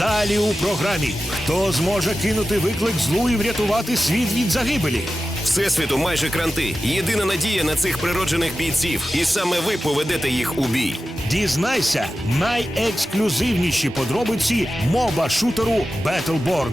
Далі у програмі. Хто зможе кинути виклик злу і врятувати світ від загибелі? Всесвіту майже кранти. Єдина надія на цих природжених бійців. І саме ви поведете їх у бій. Дізнайся найексклюзивніші подробиці моба шутеру Battleborn.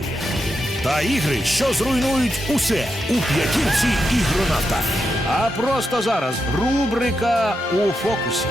Та ігри, що зруйнують усе у п'ятірці ігронавта. А просто зараз рубрика у фокусі.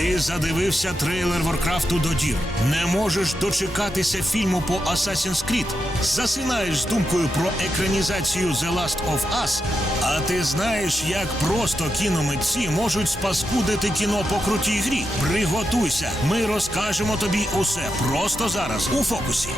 Ти задивився трейлер Варкрафту до дір. Не можеш дочекатися фільму по Assassin's Creed. Засинаєш з думкою про екранізацію The Last of Us. А ти знаєш, як просто кіномитці можуть спаскудити кіно по крутій грі. Приготуйся, ми розкажемо тобі усе просто зараз у фокусі.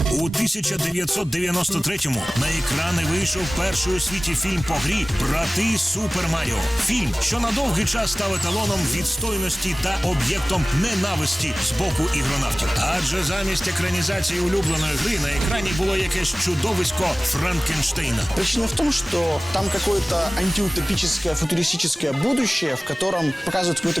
У 1993-му на екрани вийшов перший у світі фільм по грі Брати Супер Маріо. Фільм, що на довгий час став еталоном відстойності та об'єктом ненависті з боку ігронавтів. Адже замість екранізації улюбленої гри на екрані було якесь чудовисько Франкенштейна. Причина в том, что там какое-то антиутопическое, футуристическое будущее, в котором показывают какой-то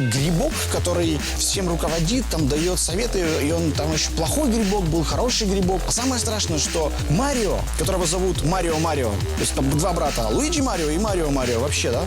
грибок, который всем руководит, там дает советы, и он там еще плохой грибок был, хороший грибок. А самое страшное, что Марио, которого зовут Марио Марио, то есть там два брата, Луиджи Марио и Марио Марио, вообще, да?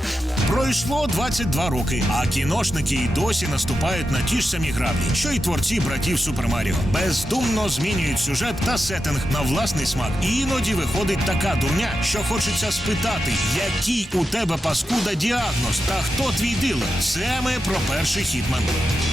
Пройшло 22 роки, а кіношники й досі наступають на ті ж самі граблі, що й творці братів Супер Маріо. Бездумно змінюють сюжет та сеттинг на власний смак. І іноді виходить така дурня, що хочеться спитати, який у тебе паскуда діагноз та хто твій дилер. Це ми про перший хітман.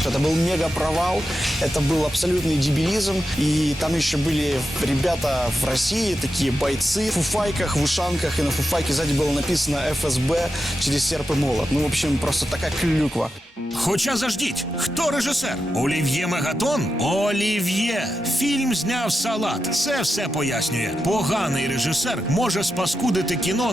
Это был мега провал, это был абсолютный дебилизм, и там еще были ребята в России, такие бойцы в фуфайках, в ушанках, и на фуфайке сзади было написано ФСБ через серп и молот. Ну, в общем, просто такая клюква. Хоча заждіть, хто режисер? Олів'є Мегатон? Олів'є. Фільм зняв салат. Це все пояснює. Поганий режисер може спаскудити кіно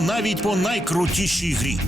навіть по найкрутішій грі.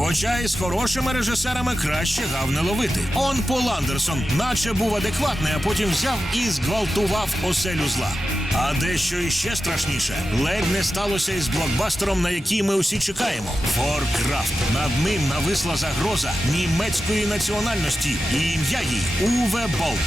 Хоча і з хорошими режисерами краще гав не ловити. Он Пол Андерсон, наче був адекватний, а потім взяв і зґвалтував оселю зла. А дещо іще страшніше, ледь не сталося із блокбастером, на який ми усі чекаємо. Warcraft. Над ним нависла загроза німецької національності і ім'я їй Уве Болт.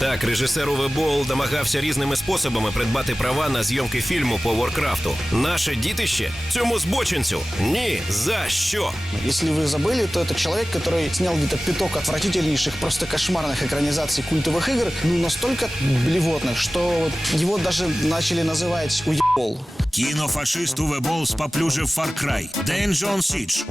Так, режисер Уве Болл намагався різними способами придбати права на зйомки фільму по Воркрафту. Наше дітище цьому збочинцю ні за що. Если вы забыли, то это человек, который снял где-то пяток отвратительнейших, просто кошмарных экранизаций культовых игр, ну, настолько блевотных, что вот его даже начали называть уебол. Кінофашист споплюжив Far Cry, Dungeon Siege,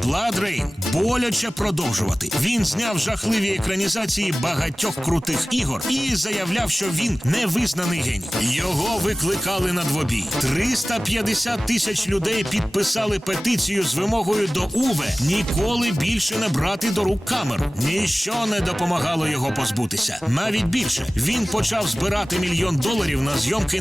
Blood Rain. Боляче продовжувати. Він зняв жахливі екранізації багатьох крутих ігор і заявляв, що він невизнаний геній. Його викликали на двобій. 350 тисяч людей підписали петицію з вимогою до Уве ніколи більше не брати до рук камеру. Ніщо не допомагало його позбутися. Навіть більше він почав збирати мільйон доларів на зйомки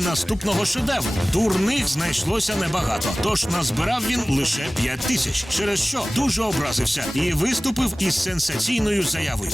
наступного шедевру. Дурних знайшлося небагато, тож назбирав він лише 5 тисяч, через що дуже образився і виступив із сенсаційною заявою.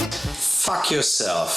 Fuck yourself.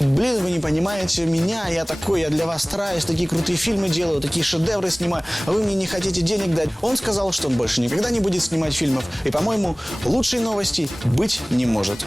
Блин, вы не понимаете меня, я такой, я для вас стараюсь, такие крутые фильмы делаю, такие шедевры снимаю, а вы мне не хотите денег дать. Он сказал, что он больше никогда не будет снимать фильмов, и, по-моему, лучшей новости быть не может.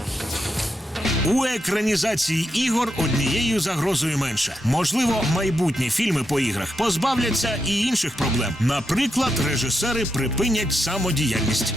У екранізації ігор однією загрозою менше. Можливо, майбутні фільми по іграх позбавляться і інших проблем. Наприклад, режисери припинять самодіяльність.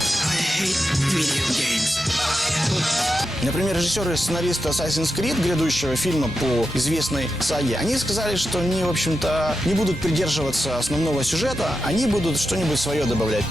Например, режиссеры и сценаристы Assassin's Creed, грядущего фильма по известной саге, они сказали, что они, в общем-то, не будут придерживаться основного сюжета, они будут что-нибудь свое добавлять.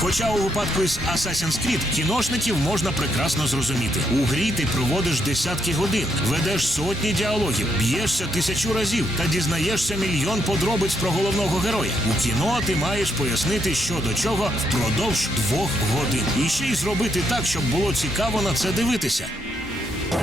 Хоча у випадку із Assassin's Creed кіношників можна прекрасно зрозуміти. У грі ти проводиш десятки годин, ведеш сотні діалогів, б'єшся тисячу разів та дізнаєшся мільйон подробиць про головного героя. У кіно ти маєш пояснити, що до чого впродовж двох годин. І ще й зробити так, щоб було цікаво на це дивитися.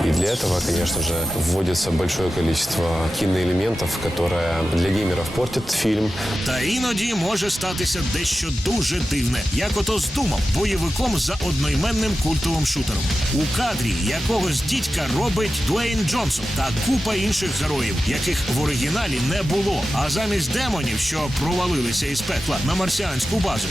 И для этого, конечно же, вводится большое количество киноэлементов, которые для геймеров портят фильм. Та іноді може статися дещо дуже дивне, як ото здумав бойовиком за одноіменним культовим шутером. У кадрі якогось дідька робить Дуейн Джонсон та купа інших героїв, яких в оригіналі не було. А замість демонів, що провалилися із пекла на марсіанську базу,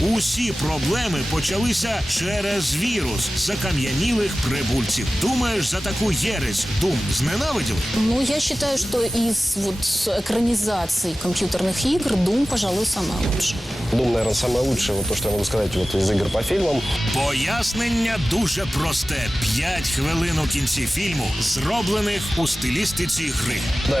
усі проблеми почалися через вірус закам'янілих прибульців. Думаєш, за таку єресь Дум зненавиділи? Ну, я считаю, что из вот экранизаций компьютерных игр Doom, пожалуй, самая лучшая. Дум, наверное, самое лучшее, вот то, что я могу сказать вот из игр по фильмам. Пояснення дуже просте: п'ять хвилин у кінці фільму, зроблених у стилістиці гри. Да,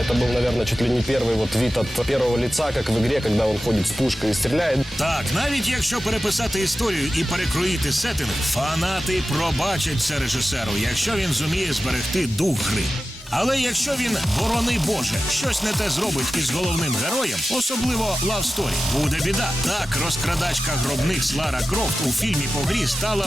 это был, наверное, чуть ли не первый вот вид от первого лица, как в игре, когда он ходит с пушкой и стреляет. Так, навіть якщо переписати історію і перекроїти сеттинг, фанати пробачать це режисеру, якщо він зуміє зберегти дух гри. Але якщо він, борони Боже, щось не те зробить із головним героєм, особливо Story, буде біда. Так, розкрадачка гробниць Лара Крофт у фільмі по грі стала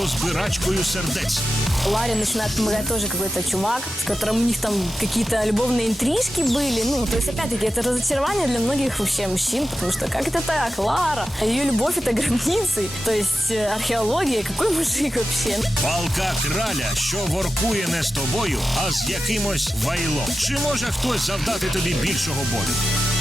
розбирачкою сердець. Ларе начинает помогать тоже какой-то чувак, с которым у них там какие-то любовные интрижки были. Ну, то есть, опять-таки, это разочарование для многих вообще мужчин, потому что как это так, Лара? Ее любовь — это гробницы, то есть э, археология, какой мужик вообще? Палка краля, що воркує не з тобою, а з якимось вайлом. Чи може хтось завдати тобі більшого болю?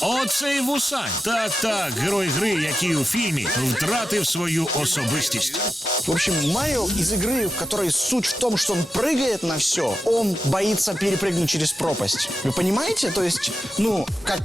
Оцей вусань. Так, так, герой гри, який у фільмі втратив свою особистість. В общем, Марио из игры, в которой суть в том, что он прыгает на все, он боится перепрыгнуть через пропасть. Вы понимаете? То есть, ну, как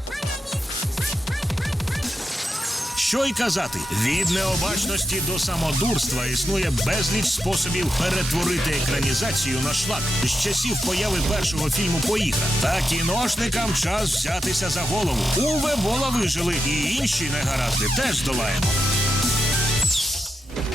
що й казати, від необачності до самодурства існує безліч способів перетворити екранізацію на шлак з часів появи першого фільму по іграх. Та кіношникам час взятися за голову. Уве Бола вижили, і інші негаразди теж здолаємо.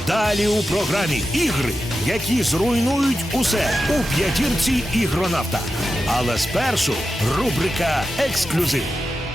Далі у програмі ігри, які зруйнують усе у п'ятірці ігронавта. Але спершу рубрика Ексклюзив.